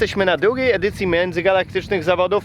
Jesteśmy na drugiej edycji międzygalaktycznych zawodów.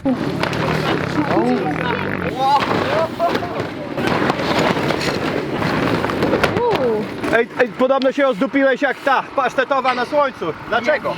Ej, ej, podobno się rozdupiłeś jak ta pasztetowa na słońcu. Dlaczego?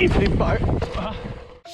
I.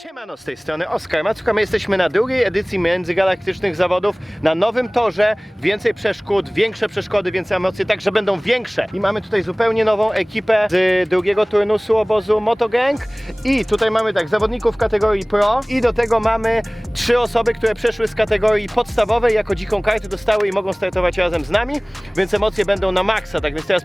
Siemano, z tej strony Oskar Macuka. My jesteśmy na drugiej edycji międzygalaktycznych zawodów na nowym torze. Więcej przeszkód, większe przeszkody, więcej emocji, także będą większe. I mamy tutaj zupełnie nową ekipę z drugiego turnusu obozu Motogang. I tutaj mamy tak, zawodników kategorii Pro i do tego mamy trzy osoby, które przeszły z kategorii podstawowej, jako dziką kartę dostały i mogą startować razem z nami, więc emocje będą na maksa, tak więc teraz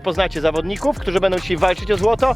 poznacie zawodników, którzy będą dzisiaj walczyć o złoto,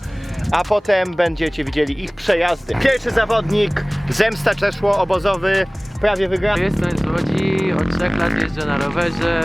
a potem będziecie widzieli ich przejazdy. Pierwszy zawodnik, Zemsta Czeszło, obozowy, prawie wygrany. Jestem z Łodzi, od 3 lat jeżdżę na rowerze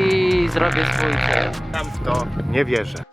i zrobię swój przejazd. Tam w to nie wierzę.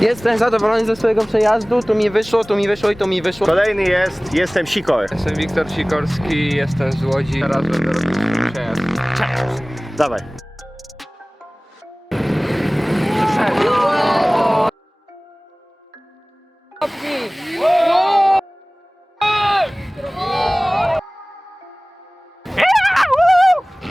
Jestem zadowolony ze swojego przejazdu, tu mi wyszło, tu mi wyszło i tu mi wyszło. Kolejny jest, jestem Sikor. Jestem Wiktor Sikorski, jestem z Łodzi. Teraz będę robił przejazd. Dawaj.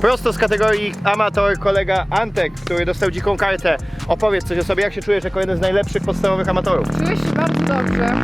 Prosto z kategorii amator kolega Antek, który dostał dziką kartę. Opowiedz coś o sobie, jak się czujesz jako jeden z najlepszych podstawowych amatorów. Czuję się bardzo dobrze.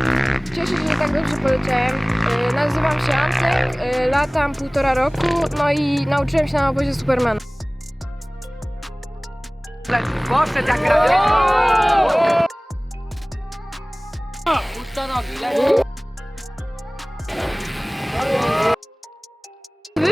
Cieszę się, że tak dobrze poleciałem. Yy, nazywam się Antek, yy, latam półtora roku, no i nauczyłem się na obozie Supermana.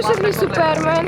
Wyszedł mi Superman,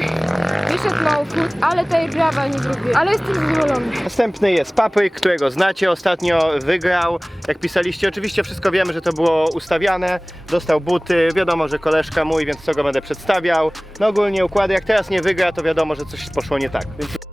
wyszedł Małkut, ale tej brawa nie zrobię. Ale jestem zadowolony. Następny jest Papryk, którego znacie, ostatnio wygrał. Jak pisaliście, oczywiście wszystko wiemy, że to było ustawiane. Dostał buty, wiadomo, że koleżka mój, więc co go będę przedstawiał. No ogólnie układy, jak teraz nie wygra, to wiadomo, że coś poszło nie tak. Więc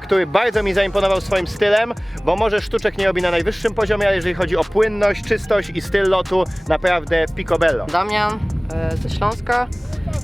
który bardzo mi zaimponował swoim stylem, bo może sztuczek nie robi na najwyższym poziomie, ale jeżeli chodzi o płynność, czystość i styl lotu, naprawdę picobello. Damian e, ze Śląska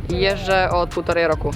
i jeżdżę od półtorej roku.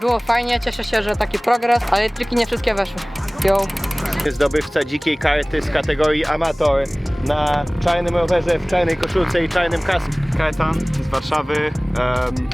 Było fajnie, cieszę się, że taki progres, ale triki nie wszystkie weszły. Yo. Zdobywca dzikiej karty z kategorii amator na czarnym rowerze, w czarnej koszulce i czarnym kasku. Kajetan z Warszawy. Em,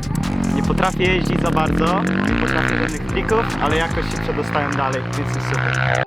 nie potrafię jeździć za bardzo, nie potrafię żadnych trików, ale jakoś się przedostałem dalej, więc jest super.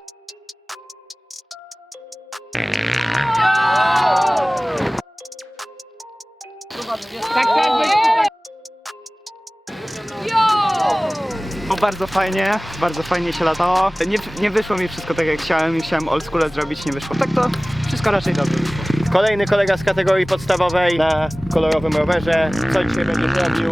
Było bardzo fajnie, bardzo fajnie się latało. Nie, nie wyszło mi wszystko tak jak chciałem i chciałem old school zrobić, nie wyszło. Tak to wszystko raczej dobrze wyszło. Kolejny kolega z kategorii podstawowej na kolorowym rowerze. Co dzisiaj będziesz robił?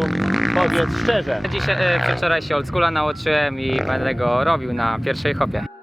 Powiedz szczerze. Dzisiaj, e, wczoraj się oldschoola nauczyłem i będę go robił na pierwszej hopie.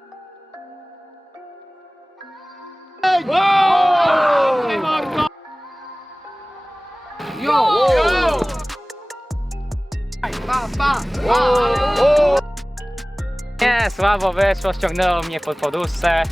Nie, słabo wyszło, ściągnęło mnie pod poduszce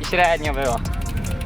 i średnio było.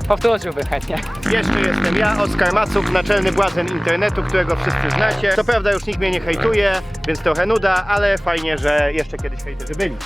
Powtórzyłbym chętnie. Jeszcze jestem ja, Oskar Macuk, naczelny błazen internetu, którego wszyscy znacie. Co prawda już nikt mnie nie hejtuje, więc trochę nuda, ale fajnie, że jeszcze kiedyś hejterzy byli.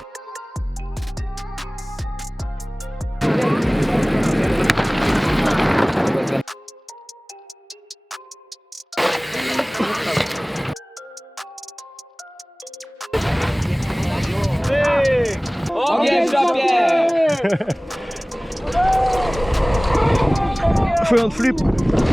Front flip.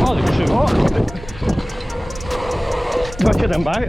Ale krzywo. 2,7 bar.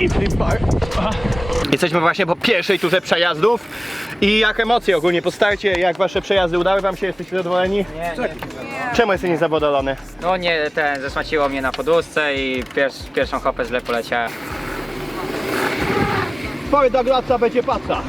I flip bar. Jesteśmy właśnie po pierwszej turze przejazdów i jak emocje ogólnie po starcie, jak wasze przejazdy udały wam się, jesteście zadowoleni? Nie, nie. Czemu jesteś niezadowolony? No nie, ten, zasmaciło mnie na podłóżce i pier pierwszą hopę źle poleciałem. Powiedz Douglas, będzie paca.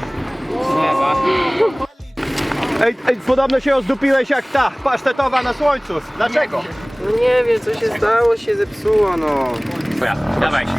Ej, ej, podobno się ozdupiłeś jak ta pasztetowa na słońcu. Dlaczego? No nie wiem, co się stało, się zepsuło, no. Dobra, dawaj się.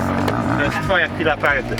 To jest twoja chwila prawdy.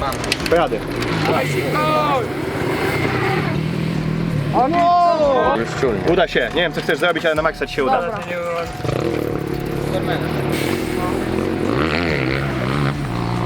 Mam. Rady. O no! Uda się. Nie wiem co chcesz zrobić, ale na maksa ci się uda.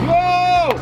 Wow!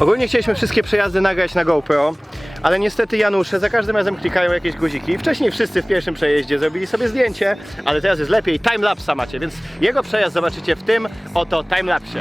Ogólnie chcieliśmy wszystkie przejazdy nagrać na GoPro, ale niestety Janusze za każdym razem klikają jakieś guziki. Wcześniej wszyscy w pierwszym przejeździe zrobili sobie zdjęcie, ale teraz jest lepiej. Timelapsa macie, więc jego przejazd zobaczycie w tym oto timelapsie.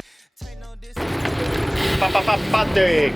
Pa, pa, pa, Patryk!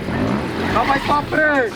Dawaj papryk!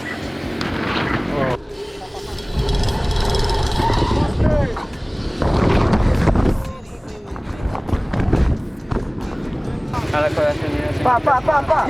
Ale kojarzę nie Pa, pa, pa, pa!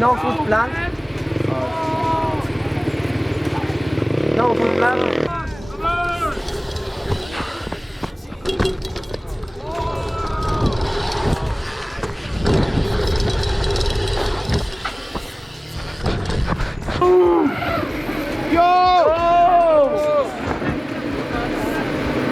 No food plan? No food plan?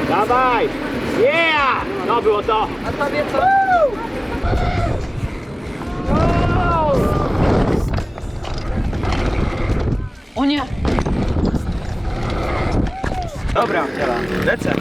Dawaj! Yeah! No było to! O nie! Dobra, lecę.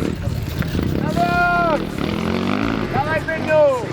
Dawaj, Byniu!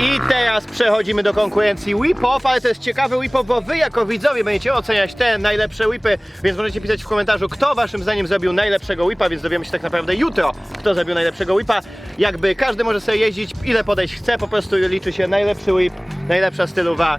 I teraz przechodzimy do konkurencji whip-off, ale to jest ciekawy whip-off, bo wy jako widzowie będziecie oceniać te najlepsze whipy, więc możecie pisać w komentarzu, kto waszym zdaniem zrobił najlepszego whipa, więc dowiemy się tak naprawdę jutro, kto zrobił najlepszego whipa. Jakby każdy może sobie jeździć, ile podejść chce, po prostu liczy się najlepszy whip, najlepsza stylowa.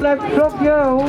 Let's go!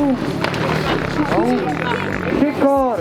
Kikor,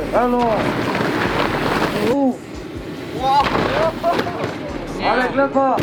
Ale gleba!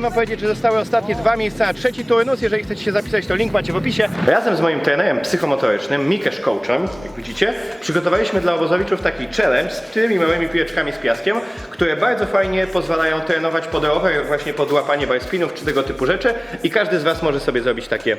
Mam powiedzieć, że zostały ostatnie dwa miejsca na trzeci turnus. Jeżeli chcecie się zapisać, to link macie w opisie. Razem z moim trenerem psychomotorycznym, Mikesz Coachem, jak widzicie, przygotowaliśmy dla obozowiczów taki challenge z tymi małymi piłeczkami z piaskiem, które bardzo fajnie pozwalają trenować pod rower, właśnie pod łapanie barspinów czy tego typu rzeczy. I każdy z Was może sobie zrobić takie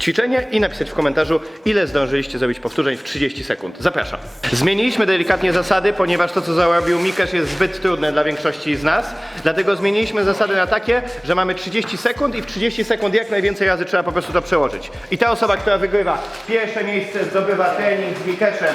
ćwiczenie i napisać w komentarzu, ile zdążyliście zrobić powtórzeń w 30 sekund. Zapraszam. Zmieniliśmy delikatnie zasady, ponieważ to, co zarobił Mikesz jest zbyt trudne dla większości z nas. Dlatego zmieniliśmy zasady na takie, że mamy 30 sekund i w 30 sekund jak najwięcej razy trzeba po prostu to przełożyć. I ta osoba, która wygrywa pierwsze miejsce zdobywa trening z Mikeszem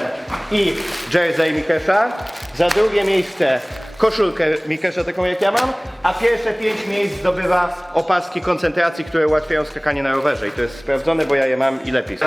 i jersey Mikesza. Za drugie miejsce koszulkę Mikesza taką jak ja mam, a pierwsze pięć miejsc zdobywa opaski koncentracji, które ułatwiają skakanie na rowerze. I to jest sprawdzone, bo ja je mam i lepiej.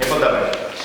Nie poddawaj się.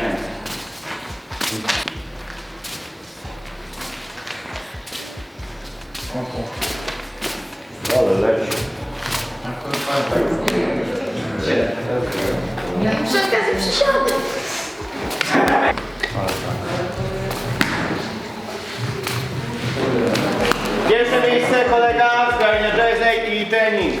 Kolega zgarnia jersey i trening.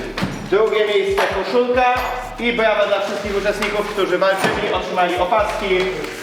Drugie miejsce koszulka i brawa dla wszystkich uczestników, którzy walczyli, otrzymali opaski,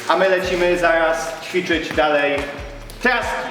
a my lecimy zaraz ćwiczyć dalej traski.